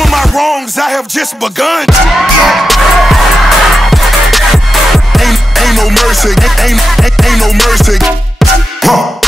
for my wrongs, I have just begun. Ain't, ain't no mercy, ain't, ain't, ain't no mercy. Huh.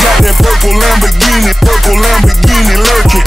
Got that purple Lamborghini, purple Lamborghini lurking.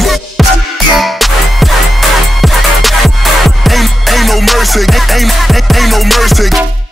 Ain't, ain't no mercy, ain't, ain't, ain't no mercy.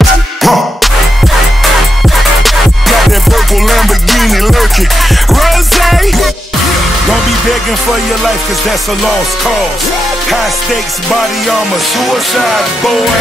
Begging for your life, cause that's a lost cause. High stakes, body armor, suicide, boy.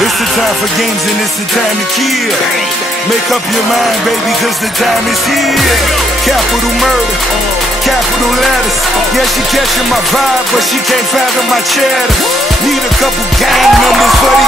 It's the time for games and it's the time to kill. Make up your mind, baby, cause the time is here. Capital murder, capital letters. Yeah, she catching my vibe, but she can't fathom my cheddar. Need a couple gang members for